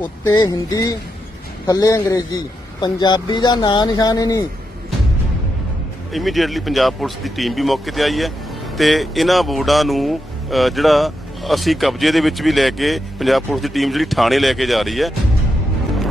ਉੱਤੇ ਹਿੰਦੀ ਥੱਲੇ ਅੰਗਰੇਜ਼ੀ। ਪੰਜਾਬੀ ਦਾ ਨਾਂ ਨਿਸ਼ਾਨ ਹੀ ਨਹੀਂ। ਇਮੀਡੀਏਟਲੀ ਪੰਜਾਬ ਪੁਲਿਸ ਦੀ ਟੀਮ ਵੀ ਮੌਕੇ ਤੇ ਆਈ ਹੈ ਤੇ ਇਹਨਾਂ ਬੋਰਡਾਂ ਨੂੰ ਜਿਹੜਾ ਅਸੀਂ ਕਬਜ਼ੇ ਦੇ ਵਿੱਚ ਵੀ ਲੈ ਕੇ ਪੰਜਾਬ ਪੁਲਿਸ ਦੀ ਟੀਮ ਜਿਹੜੀ ਥਾਣੇ ਲੈ ਕੇ ਜਾ ਰਹੀ ਹੈ।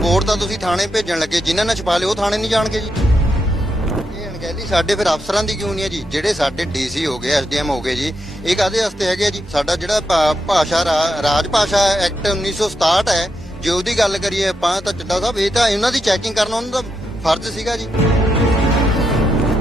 ਬੋਰਡ ਤਾਂ ਤੁਸੀਂ ਥਾਣੇ ਭੇਜਣ ਲੱਗੇ ਜਿਨ੍ਹਾਂ ਨੇ ਛਪਾ ਉਹ ਥਾਣੇ ਨਹੀਂ ਜਾਣਗੇ ਜੀ। ਇਹ ਅਣਗਹਿਲੀ ਸਾਡੇ ਫਿਰ ਅਫਸਰਾਂ ਦੀ ਕਿਉਂ ਨਹੀਂ ਹੈ ਜੀ? ਜਿਹੜੇ ਸਾਡੇ ਡੀਸੀ ਹੋ ਗਏ ਐਸਡੀਐਮ ਹੋ ਗਏ ਜੀ ਇਹ ਕਾਦੇ ਵਾਸਤੇ ਹੈਗੇ ਆ ਜੀ? ਸਾਡਾ ਜਿਹੜਾ ਭਾ- ਭਾਸ਼ਾ ਰਾ- ਰਾਜ ਭਾਸ਼ਾ ਐਕਟ 1967 ਹੈ ਜੇ ਉਹਦੀ ਗੱਲ ਕਰੀਏ ਆਪਾਂ ਤਾਂ ਚੱਡਾ ਸਾਹਿਬ ਇਹ ਤਾਂ ਇਹਨਾਂ ਦੀ ਚੈਕਿੰਗ ਕਰਨਾ ਉਹਨਾਂ ਦਾ ਫਰਜ਼ ਸੀਗਾ ਜੀ।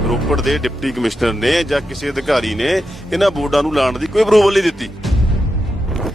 ਰੋਪੜ ਦੇ ਡਿਪਟੀ ਕਮਿਸ਼ਨਰ ਨੇ ਜਾਂ ਕਿਸੇ ਅਧਿਕਾਰੀ ਨੇ ਇਹਨਾਂ ਬੋਰਡਾਂ ਨੂੰ ਲਾਉਣ ਦੀ ਕੋਈ ਅਪਰੂਵਲ ਨਹੀਂ ਦਿੱਤੀ।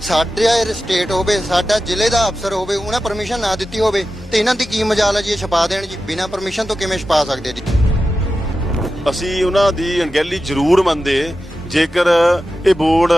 ਸਾਡੇ ਸਟੇਟ ਹੋਵੇ ਸਾਡਾ ਜ਼ਿਲ੍ਹੇ ਦਾ ਅਫਸਰ ਹੋਵੇ ਉਹਨਾਂ ਪਰਮਿਸ਼ਨ ਨਾ ਦਿੱਤੀ ਹੋਵੇ ਤੇ ਇਹਨਾਂ ਦੀ ਕੀ ਮਜਾਲ ਹੈ ਜੀ ਛਪਾ ਦੇਣ ਜੀ ਬਿਨਾਂ ਪਰਮਿਸ਼ਨ ਤੋਂ ਕਿਵੇਂ ਛਪਾ ਸਕਦੇ ਜੀ? ਅਸੀਂ ਉਹਨਾਂ ਦੀ ਅਣਗਹਿਲੀ ਜ਼ਰੂਰ ਮੰਨਦੇ ਜੇਕਰ ਇਹ ਬੋਰਡ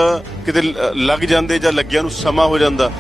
ਕਿਤੇ ਲੱਗ ਜਾਂਦੇ ਜਾਂ ਲੱਗਿਆ ਨੂੰ ਸਮਾਂ ਹੋ ਜਾਂਦਾ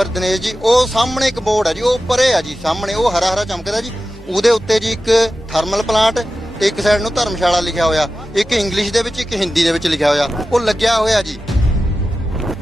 ਪਰ ਦਿਨੇਸ਼ ਜੀ ਉਹ ਸਾਹਮਣੇ ਇੱਕ ਬੋਰਡ ਹੈ ਜੀ ਉਹ ਪਰੇ ਆ ਜੀ ਸਾਹਮਣੇ ਉਹ ਹਰਾ ਹਰਾ ਚਮਕਦਾ ਜੀ। ਉਹਦੇ ਉੱਤੇ ਜੀ ਇੱਕ ਥਰਮਲ ਪਲਾਂਟ ਤੇ ਇੱਕ ਸਾਈਡ ਨੂੰ ਧਰਮਸ਼ਾਲਾ ਲਿਖਿਆ ਹੋਇਆ ਇੱਕ ਇੰਗਲਿਸ਼ ਦੇ ਵਿੱਚ ਇੱਕ ਹਿੰਦੀ ਦੇ ਵਿੱਚ ਲਿਖਿਆ ਹੋਇਆ। ਉਹ ਲੱਗਿਆ ਹੋਇਆ ਜੀ।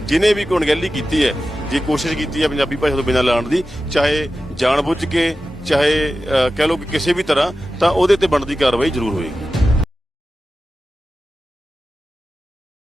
ਜਿਨੇ ਵੀ ਕੋਈ ਕੀਤੀ ਹੈ ਜੇ ਕੋਸ਼ਿਸ਼ ਕੀਤੀ ਹੈ ਪੰਜਾਬੀ ਭਾਸ਼ਾ ਤੋਂ ਬਿਨਾਂ ਲਾਉਣ ਦੀ ਚਾਹੇ ਜਾਣਬੁੱਝ ਕੇ ਚਾਹੇ ਅਹ, ਕਹਿ ਲਓ ਕਿ ਕਿਸੇ ਵੀ ਤਰ੍ਹਾਂ ਤਾਂ ਉਹਦੇ ਤੇ ਬਣਦੀ ਕਾਰਵਾਈ ਜ਼ਰੂਰ ਹੋਏਗੀ।